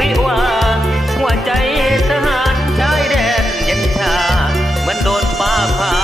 วิวาหัวใจทหารชายแดนเย็นชาเหมือนโดนฟ้าผ่า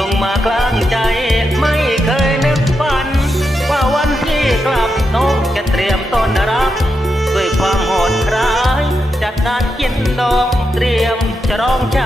ลงมากลางใจไม่เคยนึกฝัน ว่าวันที่กลับน้องจะเตรียมต้อนรับ ด้วยความโหดร้ายจากการกินดองเตรียมจะร้องใจ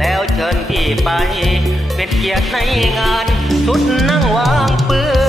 แล้วเชิญพี่ไป เป็นเกียรติในงานชุดนั่งวางปืน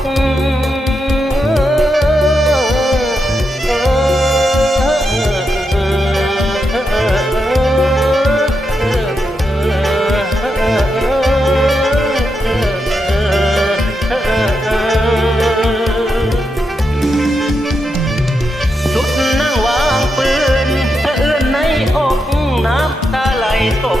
าไหลตก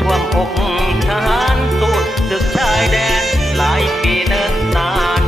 ท่วมอกทหารสูดศึกชายแดนหลายปีเนิ่นนาน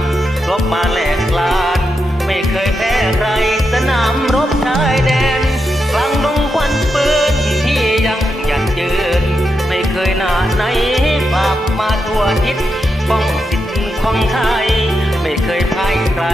รบมาแหลกลาน ไม่เคยแพ้ใครสนามรบชายแดนกลางดงควันปืนที่ยังหยัดยืน ไม่เคยหนาไหนฝากมาทั่วทิศป้องสิทธิ์ของไทย ไม่เคยพ่ายใคร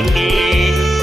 มากี่ปี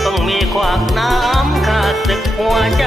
ต้องมีขวากน้ำขาดศึกหัวใจ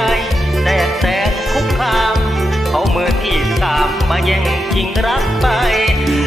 แตกแสนคุกคามเอามือที่สามมาแย่งชิงรักไป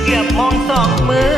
เหลือบมองสองมือ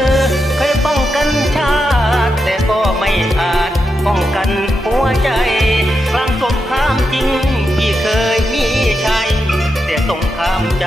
เคยป้องกันชาติ แต่ก็ไม่อาจป้องกันหัวใจกลางสงครามจริงที่เคยมีชัยแต่สงครามใจ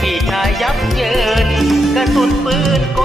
พี่ชายยับเยินกระสุนปืนก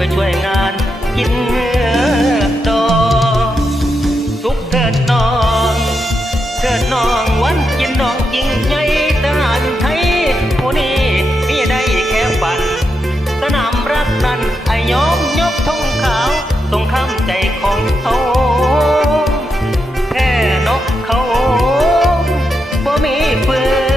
ไปช่วยงานกิน